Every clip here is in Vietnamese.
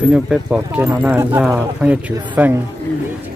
cái nhung bếp bỏ kia nó là giờ phong như chữ phanh.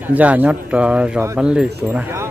Dạ, giờ nhót ờ, rõ bắn lì tụi này giờ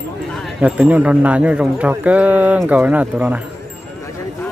dạ, tôi nhung thằng nào nhung trồng trọc cơ cầu này tụi nó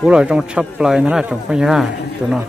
cú lại trong chắp lại nó là trồng phong như là tụi nó.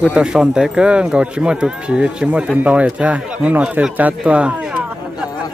Cú tao son đấy cơ cầu, chỉ mua tụi phì chỉ mua tụi đau này cha. Nó nó sẽ chát tua.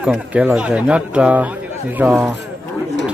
Còn kia là giờ nhót rõ ờ,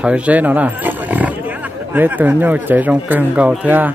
thời gian nó là với tụi nhung chạy trong cơn cầu cha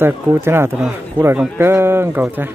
ta cú thế nào tụi nó cú lại trong cơn cầu cha,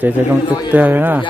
chạy chạy con cục tế thế nào?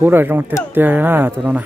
Cú lại con thực tế thế nào tụi nó nè.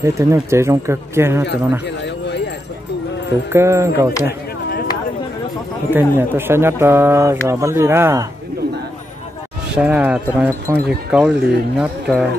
Thế tụi nó chạy trong cực kia nữa tụi nó nè. Cú cơn cầu thế cái nhà tôi sẽ nhắc ra rồi bắn đi ra sẽ là tụi nó phong gì câu lì nhắc ra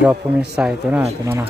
rồi phụ mình xài tụi nào tụi nó nào.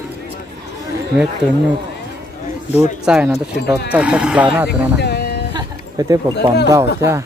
Nếu tụi nhu đút chai nó chỉ đốt chai chốc lá na tu na nào. Cái tiếp của bỏng đầu chứ à?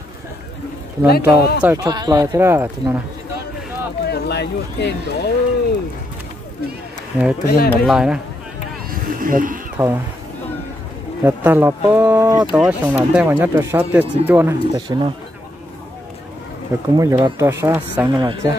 lần đầu chai chốc lá thế ra tu na nào. Nhớ tụi mình một lại nữa nó thở nó ta lọp đó xong là đây mà nhất cho sát tiết chỉ đua nè tại sao nó rồi cũng muốn giờ là cho sát sáng nó là chứ à?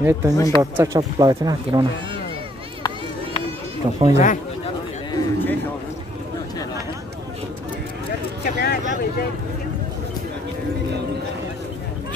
nếu tôi nhân đọt chắc chọc lời thế nào thì nó nào. Chẳng phong gì.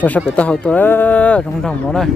Sao sao bị tao hậu tôi trong đồng nó này.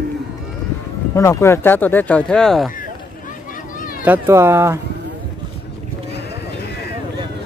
Lúc nào quên cha tôi để trời thế à? Cha tôi à?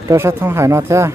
tôi sẽ thông hải nó thế à?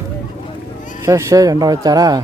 sẽ sẽ rồi trả ra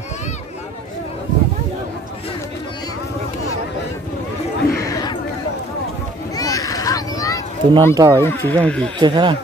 tụi non rồi chỉ dùng gì chơi thế nào.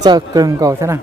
Chờ cần cầu thế nào.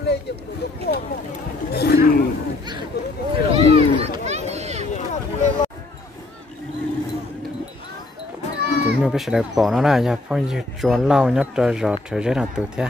Chúng nhiều cái sẽ bỏ nó này nha phong như chúa lau nhất rồi rồi trời gian là từ thế.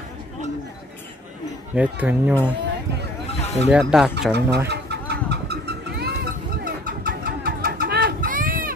Nhớ tụi nhiều để đã đạt cho nó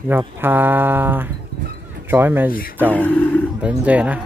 rồi pa trói mẹ gì เป็นเจนะ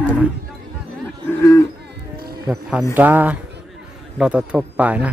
แบบพันตาเราจะทบไปนะ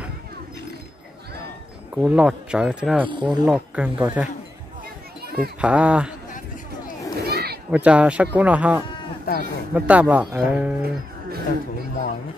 กูหลอดเจอที่นั่กูหลอกกันก่อนใช่กูพาว่าจะสักกูหนาะฮะม่ตามหรอเออ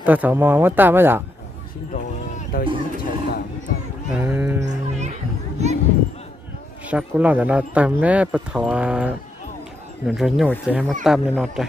ตาถมอไม่ตามไม่หรอเออสักกูหลอดแต่เราเติแม่ปะถอ mình rồi nhổ chạy mà tam lên nọt đây.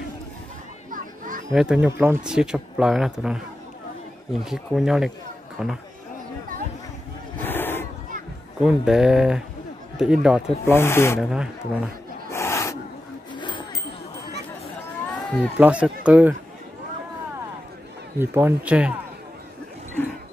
Đấy tôi nhục lon chi chụp lại nè, tụi nó. Nhìn cái cô nhau này khó nó. Cũng để để in đọt thế lon tiền nữa thôi tụi nó gì plaster gì bon che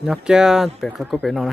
nhóc kia bẻ các cô bé nó nè.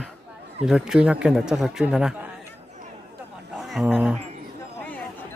Nhìn nó chui nhóc kia nó chắc là chui nữa nè. Ờ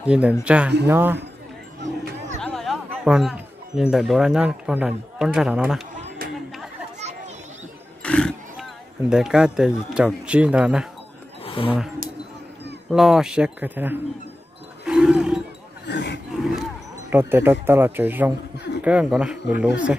nhìn đàn cha nó con nhìn đàn đồ ra nhá. Con đàn, con ra nó nè. Để cá để chọc chi đó nè. Nó lo xét cái thế nào rồi để đó ta là trời rong. Cái con nè, lù lù xe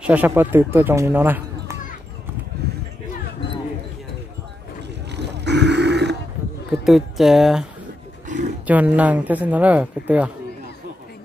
sao sao bắt từ tôi trong như nó nè. Cái từ chè. Cho nàng thế nào đó cái từ à.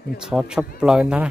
Mình chắp lời đó nè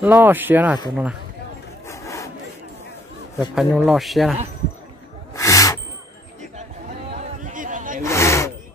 lo xe nè tụi nó nè giờ phải nhung lo xe nè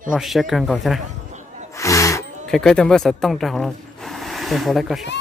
lo xe cần cầu thế nè cái cái tên bớt sẽ tăng ra họ nó cái họ lấy cơ sở.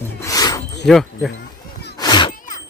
Ừ. Vô vô.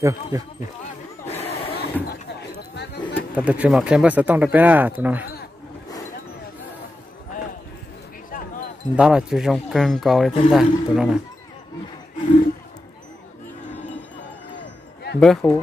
Vô vô vô ta tự chỉ mặc kem bớt tăng ra bé tụi nó đó là chú trong cơn cầu đấy chúng ta tụi nó nè bớt hú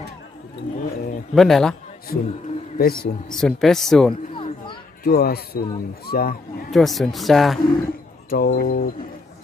bớt này là sùn bé sùn sùn bé sùn chua sùn xa chua sùn xa trâu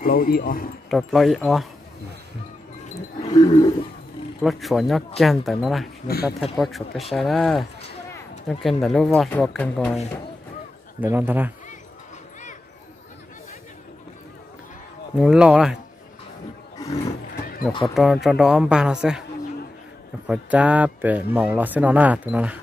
lâu y o. Rồi ploi o ploi chuột nhóc ken tại nó này nó ta thay ploi chuột cái xa đó nó kênh là lúc vọt vọt kênh coi. Để nó thật ra muốn lo này. Nhục có cho cho đó ông ba nó sẽ. Nhục có cha, bể mỏng nó sẽ nó nà, tụi nó nà.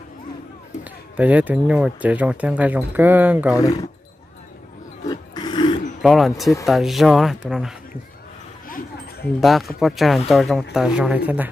Tại vì tụi nhau chỉ trong thiên cái trong cơn gạo đi. Đó là chi ta do nà, tụi nó nà. Đã có bắt chân cho trong ta do này thế nào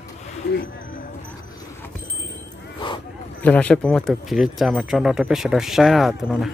giờ nó sẽ bấm một tụ kỳ cha mà cho nó tới bây giờ nó sai à tụi nó nè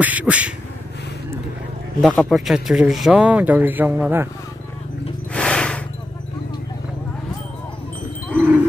ush ush. Đã có bớt chạy cho rong cho rong nó nè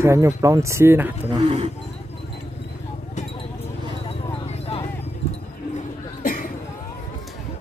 cái nhục lông chi nè tụi nó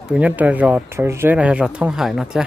tụi nhất là rọt thôi dễ là rọt thông hải nó chứ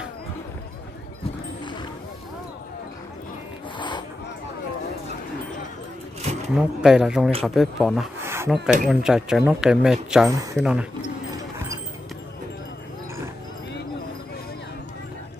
น้องไก่ละตรงนี้ครับเป็นปอนนะน้องไก่วันจ่ายจ่าน้องไก่แม่จ่ายพี่น้องนะ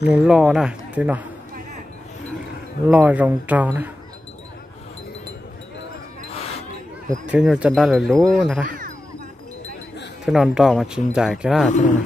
นุ่นรอนะพี่น้องรอรองเท้านะที่นู่จะได้หรือรู้นะนะพี่น้องรอมาชิมจ่ายก็ได้พี่น้อง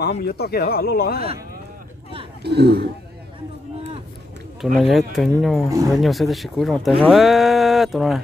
มามีเยอะต่อแก่แล้วอะรอรอฮะ tụi nó dễ tụi nhau với nhau sẽ chỉ cú trong tay rồi tụi nó này.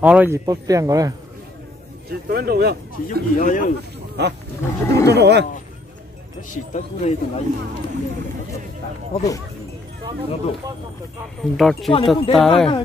Ó nó gì bóp tiền rồi chỉ tôi đâu vậy? Chỉ giúp gì thôi chứ hả? Chỉ tôi đâu nó chỉ tới khu đây tụi nó nó đâu đó chỉ tất ta đấy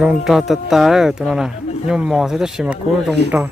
rong trò tất ta đấy tụi nó này. Nhưng mò sẽ chỉ mà cú rong trò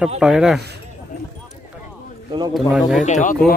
chấp tới đây tụi nó dễ cho cú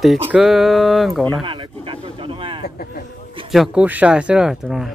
tí cơ cậu nè cho cú sai thế rồi tụi nó này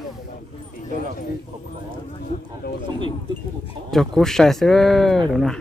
cho cú sai thế rồi tụi nó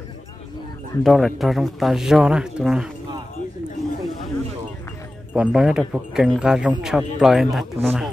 đó là cho trong ta do nè tụi nó bọn đó là phục kinh ga trong chắp lại nè tụi nó nè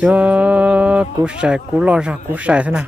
cho cú sai cú lo ra cú sai thế nào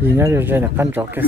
gì nhá rồi đây là căn trọ cái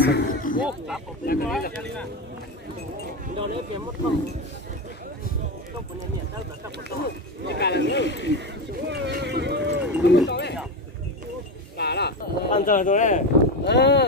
rồi rồi đấy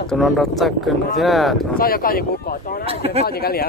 tụi nó đọc chắc cưng thế là nó sao giờ coi gì cũng có cho nó coi gì cả liền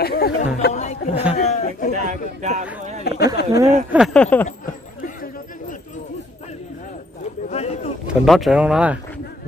chuẩn đốt rồi không đó. À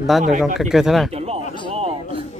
đang rồi trong cái cơ thế này.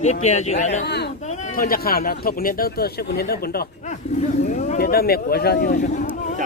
Biết kia gì đó thôi chắc hẳn là thôi cũng đâu tôi sẽ cũng nên đâu vẫn đó nên đâu mẹ của ra như vậy thì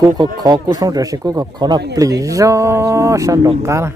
cô có khó cô không rồi thì cô có khó là plì do sao đỏ cá nè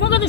mà cái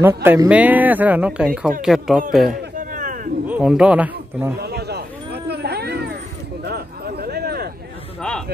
nó cái mẹ thế là nó cái khó kia đó bè còn đó nè nó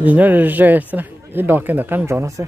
gì nhớ rê thế này ít đọc cái là căn rõ nó sẽ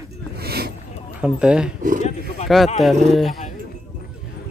còn té, cái té đi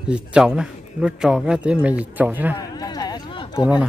gì chậu nè. Lúc trò cái tí mày gì chậu thế nè tụi nó nè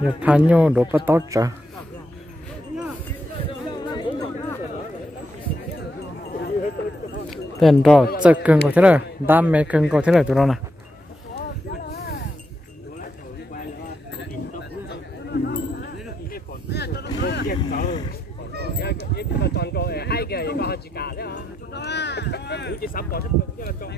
giờ pha nhau đổ bắt tóc trở. Tên rồi chơi cưng của thế rồi đam mê cưng của thế rồi tụi nó nè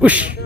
Ush.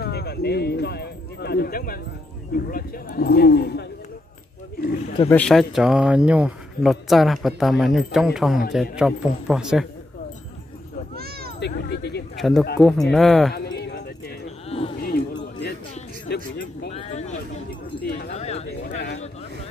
Tôi biết sai cho nhau nó ra là phải tao mà như trong thòng chạy cho bông bò xe chân tôi cú nữa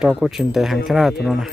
cho cô chuyển tệ hàng thế nào tụi nó nè?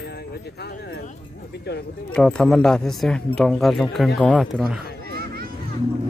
Cho Tham anh đạt thế xe trong cả trong cơn có là tụi nó nè?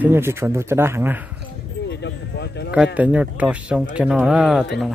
Thế nhưng chỉ chuẩn được cho đá hàng nè cái tên nhau cho xong cái nó là tụi nó